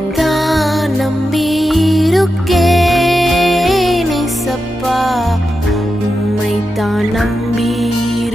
உம்மைத்தான் நம்பியிருக்கேன் ஏசப்பா உம்மைத்தான் நம்பியிருக்கேன்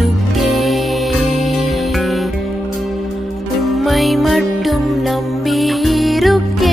உம்மை மட்டும் நம்பியிருக்கேன்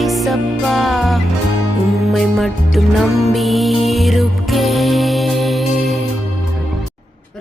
ஏசப்பா உம்மை மட்டும் நம்பியிருக்கேன்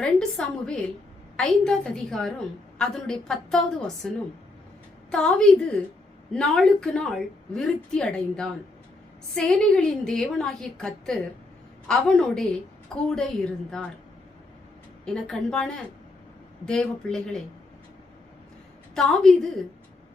ரெண்டு சாமுவேல் ஐந்தாவது அதிகாரம் அதனுடைய பத்தாவது வசனம். தாவீது நாளுக்கு நாள் விருத்தி அடைந்தான். சேனைகளின் தேவனாகிய கத்தர் அவனோடே கூட இருந்தார். என கண்பான தேவ பிள்ளைகளே தாவீது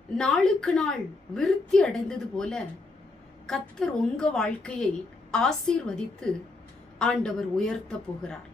நாளுக்கு நாள் விருத்தி அடைந்தது போல கத்தர் உங்க வாழ்க்கையை ஆசீர்வதித்து ஆண்டவர் உயர்த்த போகிறார்.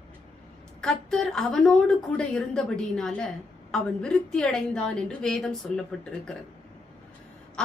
கத்தர் அவனோடு கூட இருந்தபடியினால அவன் விருத்தி அடைந்தான் என்று வேதம் சொல்லப்பட்டிருக்கிறது.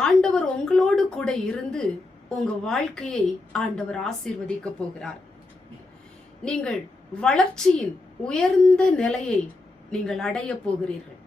ஆண்டவர் உங்களோடு கூட இருந்து உங்க வாழ்க்கையை ஆண்டவர் ஆசீர்வதிக்க போகிறார். நீங்கள் வளர்ச்சியின் உயர்ந்த நிலையை நீங்கள் அடைய போகிறீர்கள்.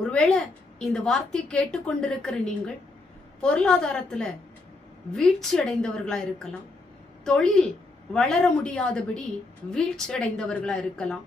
ஒருவேளை இந்த வார்த்தையை கேட்டுக்கொண்டிருக்கிற நீங்கள் பொருளாதாரத்துல வீழ்ச்சி அடைந்தவர்களா இருக்கலாம். தொழில் வளர முடியாதபடி வீழ்ச்சி அடைந்தவர்களா இருக்கலாம்.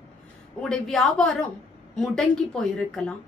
உங்களுடைய வியாபாரம் முடங்கி போயிருக்கலாம்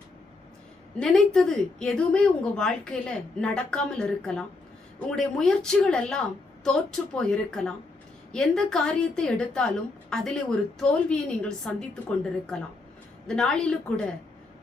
நினைத்தது எதுவுமே உங்க வாழ்க்கையில நடக்காமல் இருக்கலாம். உங்களுடைய முயற்சிகள் எல்லாம் தோற்று போயிருக்கலாம். எந்த காரியத்தை எடுத்தாலும் அதிலே ஒரு தோல்வியை நீங்கள் சந்தித்து கொண்டிருக்கலாம். இந்த நாளிலும் கூட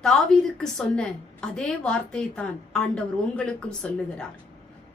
தாவீதுக்கு சொன்ன அதே வார்த்தையை தான் ஆண்டவர் உங்களுக்கும் சொல்லுகிறார்.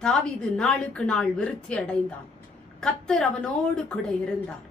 தாவீது நாளுக்கு நாள் விருத்தி அடைந்தான். கத்தர் அவனோடு கூட இருந்தார்.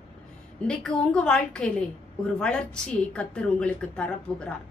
இன்னைக்கு உங்க வாழ்க்கையிலே ஒரு வளர்ச்சியை கத்தர் உங்களுக்கு தரப்போகிறார்.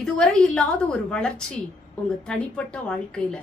இதுவரை இல்லாத ஒரு வளர்ச்சி உங்க தனிப்பட்ட வாழ்க்கையில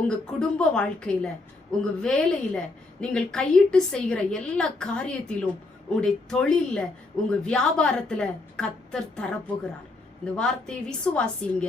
உங்க குடும்ப வாழ்க்கையில உங்க வேலையில நீங்கள் கையிட்டு செய்கிற எல்லா காரியத்திலும் உங்களுடைய தொழில்ல உங்க வியாபாரத்துல கத்தர் தரப்போகிறார். இந்த வார்த்தையை விசுவாசிங்க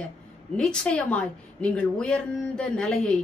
நிச்சயமாய் நீங்கள் உயர்ந்த நிலையை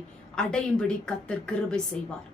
அடையும்படி கத்தர் கிருபை செய்வார்.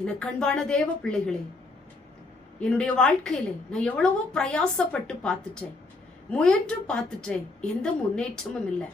என கண்பான தேவ பிள்ளைகளே என்னுடைய வாழ்க்கையில நான் எவ்வளவோ பிரயாசப்பட்டு பார்த்துட்டேன். முயன்று பார்த்துட்டேன். எந்த முன்னேற்றமும் இல்லை.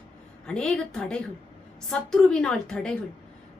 அநேக தடைகள் சத்ருவினால் தடைகள்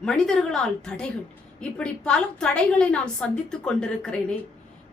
மனிதர்களால் தடைகள். இப்படி பல தடைகளை நான் சந்தித்துக் கொண்டிருக்கிறேனே.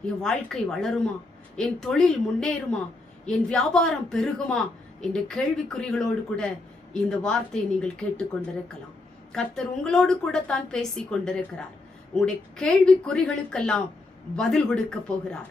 என் வாழ்க்கை வளருமா? என் தொழில் முன்னேறுமா? என் வியாபாரம் பெருகுமா? என்ற கேள்விக்குறிகளோடு கூட இந்த வார்த்தையை நீங்கள் கேட்டுக்கொண்டிருக்கலாம் கர்த்தர் உங்களோடு கூட தான் பேசி கொண்டிருக்கிறார். உங்களுடைய கேள்விக்குறிகளுக்கெல்லாம் பதில் கொடுக்க போகிறார்.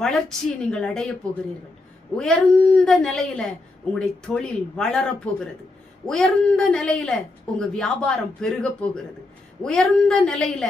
வளர்ச்சியை நீங்கள் அடைய போகிறீர்கள். உயர்ந்த நிலையில உங்களுடைய தொழில் வளரப் போகிறது. உயர்ந்த நிலையில உங்க வியாபாரம் பெருக போகிறது. உயர்ந்த நிலையில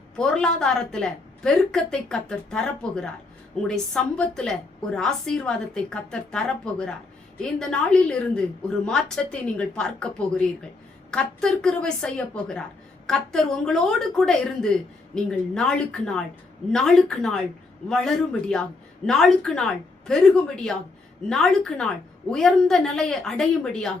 பொருளாதாரத்துல பெருக்கத்தை கத்தர் தரப்போகிறார் உங்களுடைய சம்பத்துல ஒரு ஆசீர்வாதத்தை கத்தர் தரப்போகிறார் இந்த நாளில் இருந்து ஒரு மாற்றத்தை நீங்கள் பார்க்க போகிறீர்கள். கத்தர் கிருவை செய்ய போகிறார். கத்தர் உங்களோடு கூட இருந்து நீங்கள் நாளுக்கு நாள் நாளுக்கு நாள் வளரும்படியாக நாளுக்கு நாள் பெருகும்படியாக நாளுக்கு நாள் உயர்ந்த நிலையை அடையும்படியாக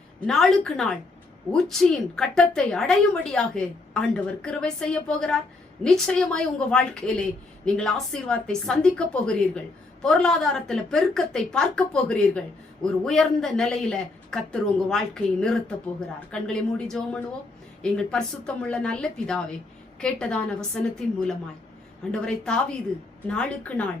நாளுக்கு நாள் உச்சியின் கட்டத்தை அடையும்படியாக ஆண்டவர் கிருவை செய்ய போகிறார். நிச்சயமாய் உங்க வாழ்க்கையிலே நீங்கள் ஆசீர்வாதத்தை சந்திக்க போகிறீர்கள். பொருளாதாரத்துல பெருக்கத்தை பார்க்க போகிறீர்கள். ஒரு உயர்ந்த நிலையில கத்தர் உங்க வாழ்க்கையை நிறுத்த போகிறார். கண்களை மூடி ஜெபம் பண்ணுவோம். எங்கள் பரிசுத்தமுள்ள நல்ல பிதாவே கேட்டதான வசனத்தின் மூலமாய். அண்டவரை தாவீது நாளுக்கு நாள்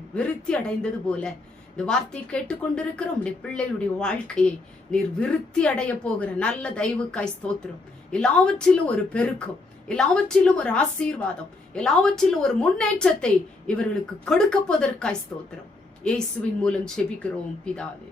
விருத்தி அடைந்தது போல இந்த வார்த்தையை கேட்டுக்கொண்டிருக்கிற உடைய பிள்ளைகளுடைய வாழ்க்கையை நீர் விருத்தி அடைய போகிற நல்ல தெய்வுக்காய் ஸ்தோத்திரம். எல்லாவற்றிலும் ஒரு பெருக்கம் எல்லாவற்றிலும் ஒரு ஆசீர்வாதம் எல்லாவற்றிலும் ஒரு முன்னேற்றத்தை இவர்களுக்கு கொடுக்க போதற்காய் ஸ்தோத்திரம். இயேசுவின் மூலம் செபிக்கிறோம் பிதாவே.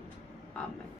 ஆமா